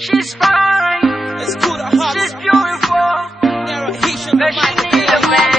She's fine. It's good, She's beautiful. But she need a man.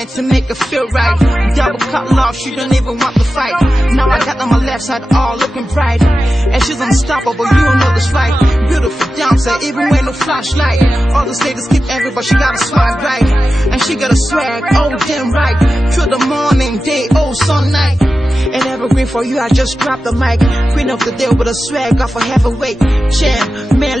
Make her feel right. Double cut love, she don't even want to fight. Now I got on my left side all looking bright. And she's unstoppable, you don't know this fight. Beautiful dancer, even with no flashlight. All the ladies keep everybody, she got a swag right. And she got a swag, oh damn right. Through the morning, day, oh sun, night. And evergreen for you, I just dropped the mic. Queen of the day with a swag off a heavyweight champ. Man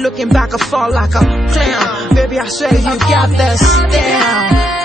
looking back, I fall like a clown. Baby, I swear you got this down.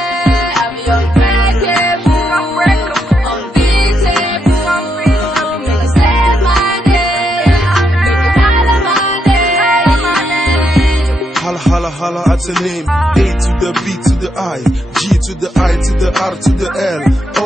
Holla, holla, at the name. A to the B to the I. G to the I to the R to the L.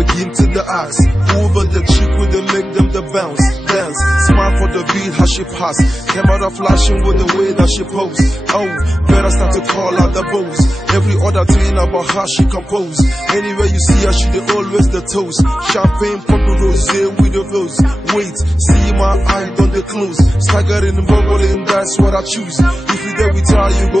to the axe. Over the chick with the leg, them the bounce. Dance. Smile for the beat, how she pass. Camera flashing with the way that she pose. Oh, better start to call out the bows. Every other thing about how she compose. Anywhere you see her, she the always the toast. Champagne, the rose with the rose. Wait, see my eye, don't they close. Staggering bubbling, that's what I choose. If you there with her, you go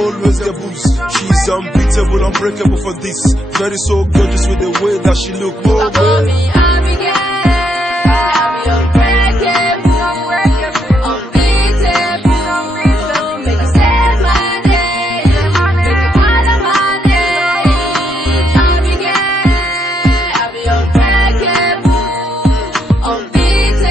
always get boost. She's unbeatable, unbreakable for this. Very so gorgeous with the way that she look. Oh, oh. Man.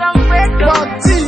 Party.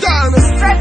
Dynasty.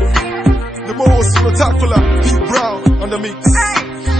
The most spectacular. Pete Brown on the mix.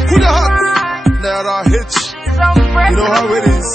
Who the hot? Naira H. You know how it is.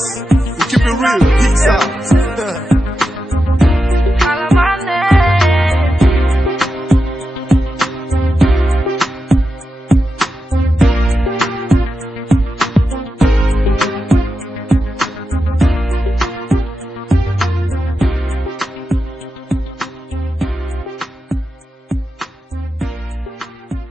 We keep it real. Peace out.